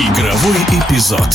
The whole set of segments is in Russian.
Игровой эпизод.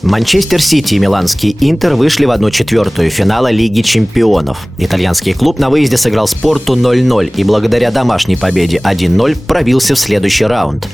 Манчестер Сити и Миланский Интер вышли в 1-4 финала Лиги чемпионов. Итальянский клуб на выезде сыграл Спорту 0-0 и благодаря домашней победе 1-0 пробился в следующий раунд.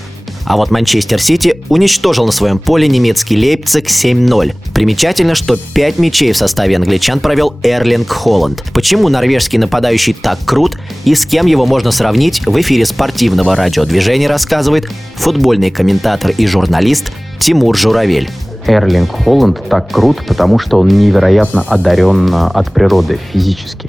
А вот Манчестер Сити уничтожил на своем поле немецкий Лейпциг 7-0. Примечательно, что 5 мячей в составе англичан провел Эрлинг Холланд. Почему норвежский нападающий так крут и с кем его можно сравнить, в эфире спортивного радиодвижения рассказывает футбольный комментатор и журналист Тимур Журавель. Эрлинг Холланд так крут, потому что он невероятно одарен а, от природы физически.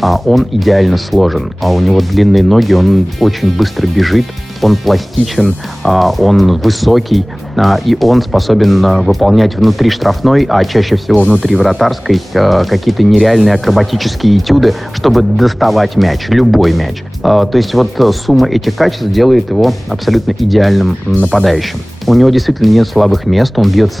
А он идеально сложен, а у него длинные ноги, он очень быстро бежит, он пластичен, а, он высокий, а, и он способен выполнять внутри штрафной, а чаще всего внутри вратарской, какие-то нереальные акробатические этюды, чтобы доставать мяч, любой мяч. То есть вот сумма этих качеств делает его абсолютно идеальным нападающим. У него действительно нет слабых мест, он бьет с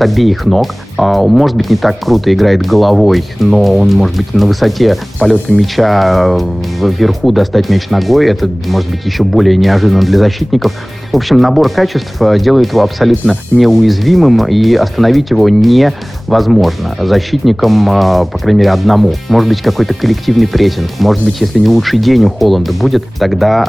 обеих ног. Он, может быть, не так круто играет головой, но он, может быть, на высоте полета мяча вверху достать мяч ногой. Это, может быть, еще более неожиданно для защитников. В общем, набор качеств э, делает его абсолютно неуязвимым, и остановить его невозможно. Защитникам, э, по крайней мере, одному. Может быть, какой-то коллективный прессинг. Может быть, если не лучший день у Холланда будет, тогда,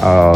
э,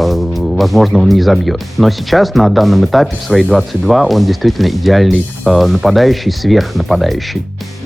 возможно, он не забьет. Но сейчас, на данном этапе, в свои 22, он действительно идеальный нападающий, сверхнападающий.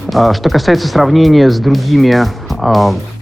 Что касается сравнения с другими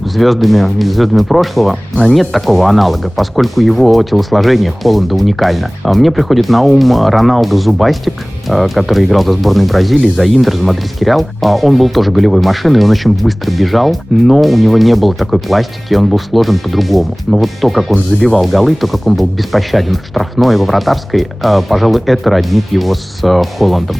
звездами, звездами прошлого, нет такого аналога, поскольку его телосложение Холланда уникально. А мне приходит на ум Роналдо Зубастик, э, который играл за сборную Бразилии, за Интер, за Мадридский Реал. А он был тоже голевой машиной, он очень быстро бежал, но у него не было такой пластики, он был сложен по-другому. Но вот то, как он забивал голы, то, как он был беспощаден в штрафной и во вратарской, э, пожалуй, это роднит его с э, Холландом.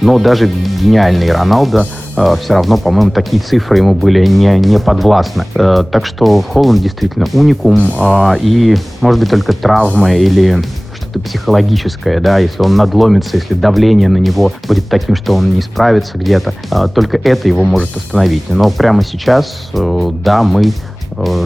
Но даже гениальный Роналдо Э, все равно, по-моему, такие цифры ему были не, не подвластны. Э, так что Холланд действительно уникум, э, и, может быть, только травма или что-то психологическое, да, если он надломится, если давление на него будет таким, что он не справится где-то, только это его может остановить. Но прямо сейчас, да, мы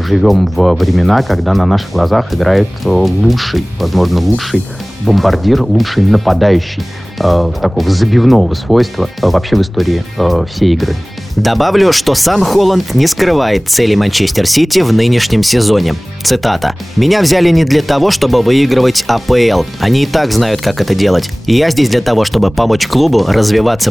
живем в времена, когда на наших глазах играет лучший, возможно, лучший бомбардир, лучший нападающий э, такого забивного свойства э, вообще в истории э, всей игры. Добавлю, что сам Холланд не скрывает цели Манчестер Сити в нынешнем сезоне. Цитата. «Меня взяли не для того, чтобы выигрывать АПЛ. Они и так знают, как это делать. И я здесь для того, чтобы помочь клубу развиваться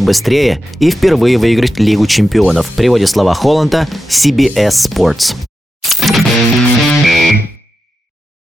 быстрее и впервые выиграть Лигу чемпионов». В переводе слова Холланда CBS Sports.